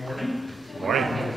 morning. Morning.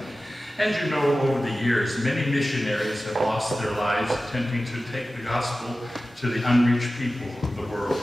As you know, over the years, many missionaries have lost their lives attempting to take the gospel to the unreached people of the world.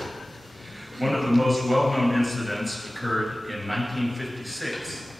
One of the most well-known incidents occurred in 1956.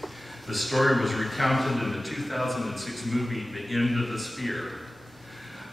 The story was recounted in the 2006 movie, The End of the Spear.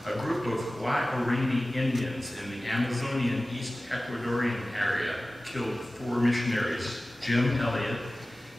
A group of Huaorani Indians in the Amazonian East Ecuadorian area killed four missionaries, Jim Elliot,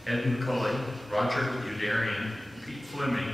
Ed McCully, Roger Youderian, Pete Fleming,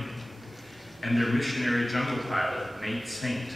and their missionary jungle pilot, Nate Saint.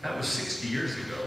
That was 60 years ago,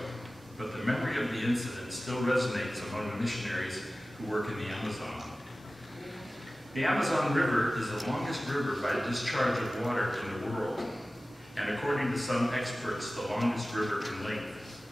but the memory of the incident still resonates among the missionaries who work in the Amazon. The Amazon River is the longest river by discharge of water in the world, and according to some experts, the longest river in length.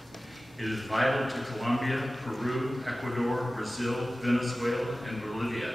It is vital to Colombia, Peru, Ecuador, Brazil, Venezuela, and Bolivia.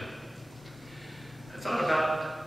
I thought about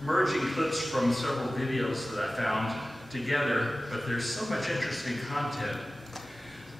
merging clips from several videos that I found together, but there's so much interesting content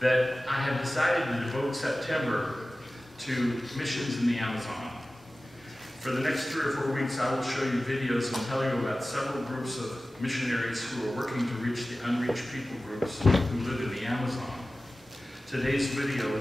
that I have decided to devote September to missions in the Amazon. For the next three or four weeks, I will show you videos and tell you about several groups of missionaries who are working to reach the unreached people groups who live in the Amazon. Today's video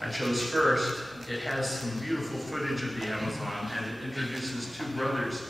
I chose first. It has some beautiful footage of the Amazon and it introduces two brothers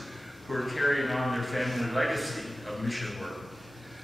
who are carrying on their family legacy of mission work.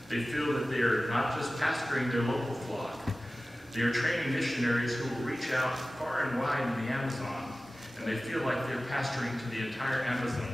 They feel that they are not just pastoring their local flock, they are training missionaries who will reach out far and wide in the Amazon, and they feel like they're pastoring to the entire Amazon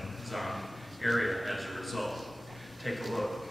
area as a result. Take a look.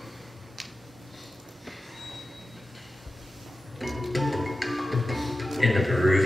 In the Peru